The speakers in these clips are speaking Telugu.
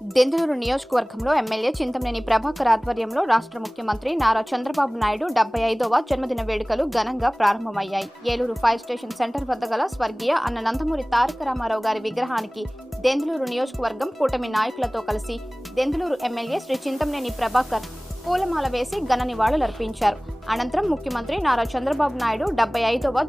దెందులూరు నియోజకవర్గంలో ఎమ్మెల్యే చింతమనేని ప్రభాకర్ ఆధ్వర్యంలో రాష్ట్ర ముఖ్యమంత్రి నారా చంద్రబాబు నాయుడు డెబ్బై ఐదవ జన్మదిన వేడుకలు ఘనంగా ప్రారంభమయ్యాయి. ఏలూరు ఫైర్ స్టేషన్ సెంటర్ వద్ద గల స్వర్గీయ అన్న నందమూరి తారక రామారావు గారి విగ్రహానికి దెందులూరు నియోజకవర్గం కూటమి నాయకులతో కలిసి దెందులూరు ఎమ్మెల్యే శ్రీ చింతమనేని ప్రభాకర్ పూలమాల వేసి ఘన నివాళులర్పించారు. అనంతరం ముఖ్యమంత్రి నారా చంద్రబాబు నాయుడు డెబ్బై ఐదవ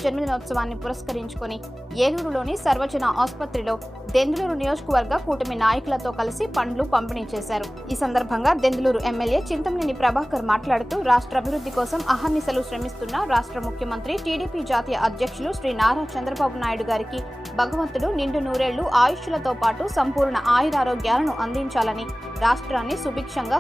జన్మదినోత్సవాన్ని పురస్కరించుకుని ఏలూరులోని సర్వజన ఆసుపత్రిలో దెందులూరు నియోజకవర్గ కూటమి నాయకులతో కలిసి పండ్లు పంపిణీ చేశారు. ఈ సందర్భంగా దెందులూరు ఎమ్మెల్యే చింతమనేని ప్రభాకర్ మాట్లాడుతూ రాష్ట్ర అభివృద్ధి కోసం అహర్నిశలు శ్రమిస్తున్న రాష్ట్ర ముఖ్యమంత్రి టీడీపీ జాతీయ అధ్యక్షులు శ్రీ నారా చంద్రబాబు నాయుడు గారికి భగవంతుడు నిండు నూరేళ్ళు ఆయుష్లతో పాటు సంపూర్ణ ఆయురారోగ్యాలను అందించాలని రాష్ట్రాన్ని సుభిక్షంగా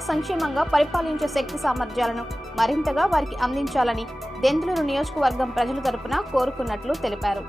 సంక్షేమంగా పరిపాలించే శక్తి సామర్థ్యాలను మరింతగా వారికి అందించాలని దెందులూరు నియోజకవర్గం ప్రజల తరపున కోరుకున్నట్లు తెలిపారు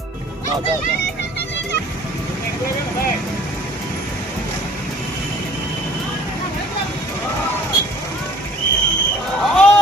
Oh!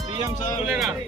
సీఎం సార్ వందలాలి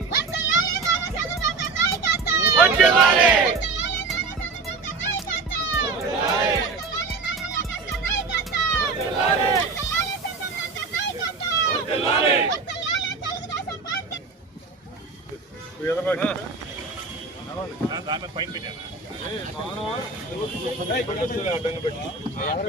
నాయకత్వం వందలాలి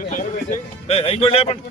తెలుగుదేశం పార్టీ హైకోర్టు లేపండి.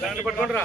దాన్ని పట్టుకోండి రా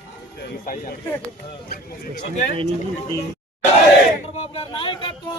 చంద్రబాబు గారి నాయకత్వం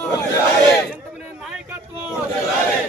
చింతమనేని నాయకత్వం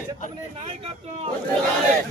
చింతమనేని నాయకత్వం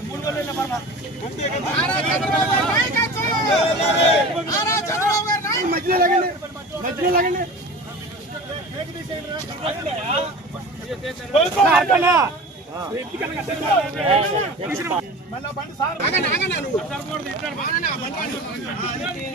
మూడు వేలు వెళ్ళే పర్వాలేదు.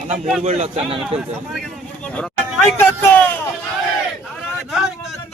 అన్న మూడు బళ్ళు వచ్చాను నాకు తెలుసు నాయకత్వం!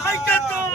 నాయకత్వం!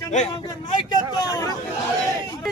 చంద్రబాబు గారి నాయకత్వం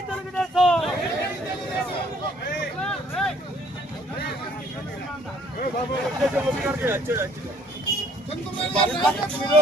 తెలుగుదేశం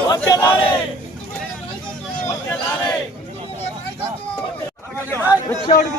వచ్చేలాలి వచ్చేలాలి వచ్చేవాడికి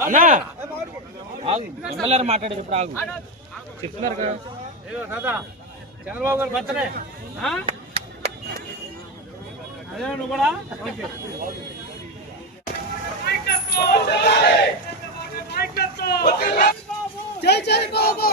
అన్నా! ఎమ్మెల్యే మాట్లాడేది ఇప్పుడు ఆగు. చెప్తున్నారు కదా. చంద్రబాబు గారు భర్తనే అదే నువ్వు కూడా ఓకే జై జై బాబు చంద్రబాబు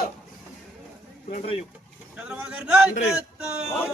గారి నాయకత్వం.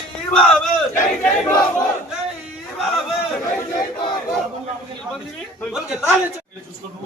జై బాబు. జై జై బాబు. జై బాబు. జై జై బాబు ఓకే లాలే చూసుకోండి.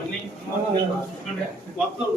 అన్ని చూసుకోండి. మొత్తం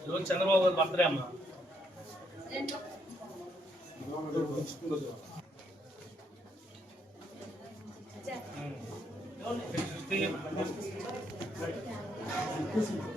ఈరోజు చంద్రబాబు గారి బర్త్డే అమ్మా.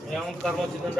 ఏమన్నా కర్మ వచ్చిందంట?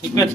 చెప్పారు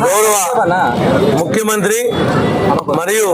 గౌరవ ముఖ్యమంత్రి మరియు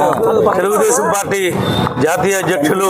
తెలుగుదేశం పార్టీ జాతీయ అధ్యక్షులు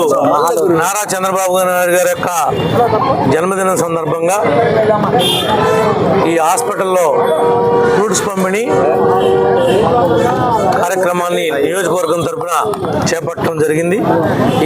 నారా చంద్రబాబు నాయుడు గారి యొక్క జన్మదినం సందర్భంగా ఈ హాస్పిటల్లో ఫ్రూట్స్ పంపిణీ కార్యక్రమాన్ని నియోజకవర్గం తరపున చేపట్టడం జరిగింది.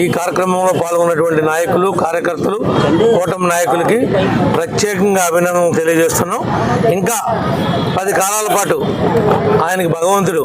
ఈ కార్యక్రమంలో పాల్గొన్నటువంటి నాయకులు కార్యకర్తలు కూటమి నాయకులకి ప్రత్యేకంగా అభినందనలు తెలియజేస్తున్నాం. ఇంకా పది కాలాల పాటు ఆయనకి భగవంతుడు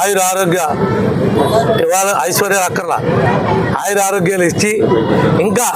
ఆయుర ఆరోగ్య ఇవాళ ఐశ్వర్య అక్కర్ల. ఆయుర ఆరోగ్యాలు ఇచ్చి ఇంకా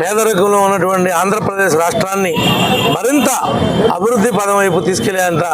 పేదరికంలో ఉన్నటువంటి ఆంధ్రప్రదేశ్ రాష్ట్రాన్ని మరింత అభివృద్ధి పదం వైపు తీసుకెళ్ళేంత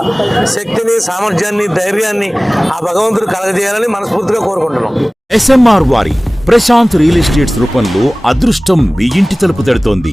శక్తిని సామర్థ్యాన్ని ధైర్యాన్ని ఆ భగవంతుడు కలగజేయాలని మనస్ఫూర్తిగా కోరుకుంటున్నాం. ఎస్ఎంఆర్ వారి ప్రశాంత్ రియల్ ఎస్టేట్స్ రూపంలో అదృష్టం మీ ఇంటి తలుపు తడుతోంది.